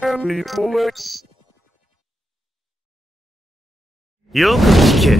Family Colex. よく聞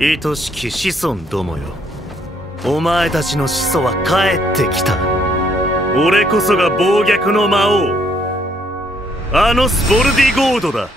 け。愛しき子孫どもよ。お前たちの始祖は帰ってきた。俺こそが暴虐の魔王。あのスボルディゴードだ。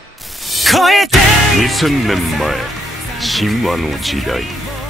超えて！2000年前神話の時代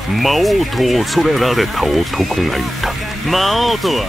魔王と恐れられた男がいた。魔王とは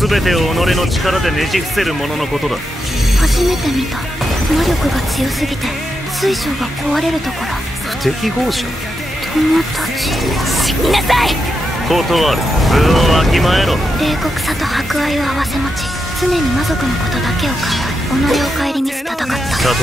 全てを己の力でねじ伏せる者のことだ初めて見た。魔力が強すぎて水晶が壊れるところ。不適合者。友達。死になさい！断る。分をわきまえろ。冷酷さと博愛を併せ持ち常に魔族のことだけを考え己を顧みず戦った。たと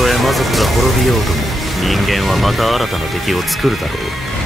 え魔族が滅びようとも人間はまた新たな敵を作るだろ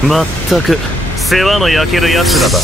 う。まったく世話の焼ける奴らだ。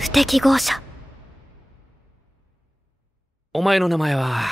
不適合者お前の名前は？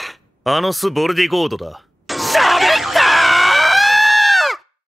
あのス・ボルディゴードだ。